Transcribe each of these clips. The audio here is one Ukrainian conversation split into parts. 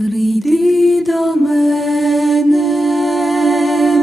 Прийди до мене,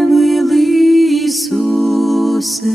милий Ісусе,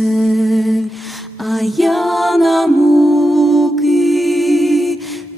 а я на муки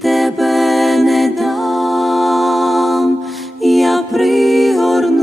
тебе не дам, я пригорнуся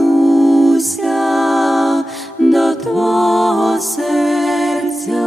до Твого серця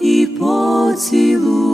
і поцілую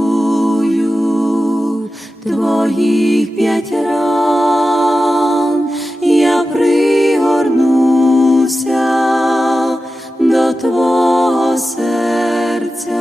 твоїх п'ять ран, Твого серця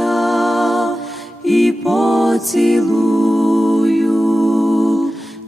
і поцілую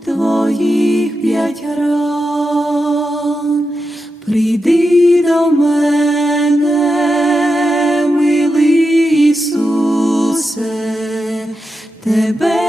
твоїх п'ять ран. Прийди до мене, милий Ісусе, тебе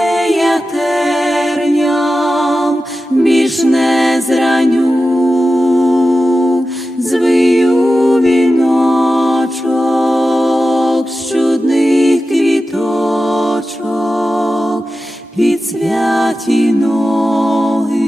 під святі ноги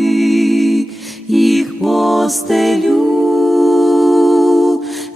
їх постелю,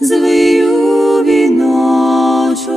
звию віночок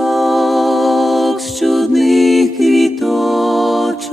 з чудних квіточок,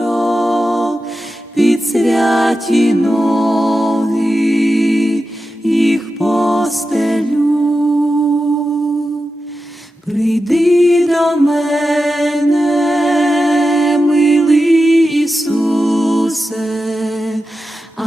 під святі ноги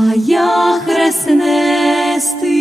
а я хрест нести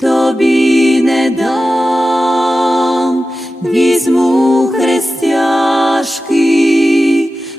тобі не дам, візьму хрестяшки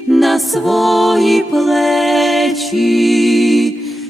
на свої плечі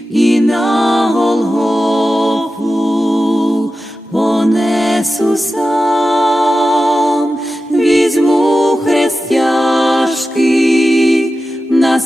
і на Голгофу понесу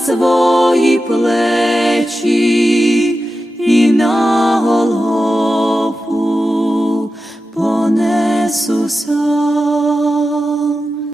свої плечі і на голову понесуся.